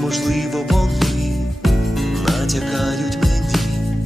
можливо, вони натякають мені,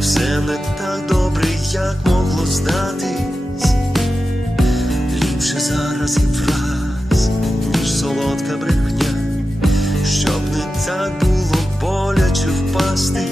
все не так добре, як могло здатись. Ліпше зараз і враз, ніж солодка брехня, щоб не так було боляче впасти,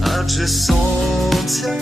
адже сонце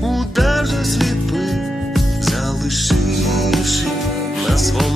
удаже сліпив, залишивши нас в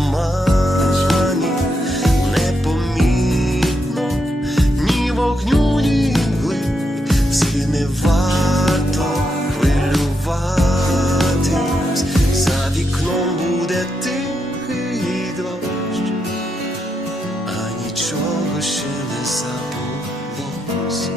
нічого ще не забулось.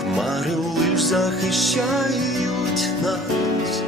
Хмари лиш захищають нас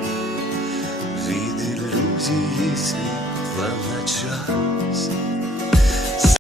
від ілюзії світла на час.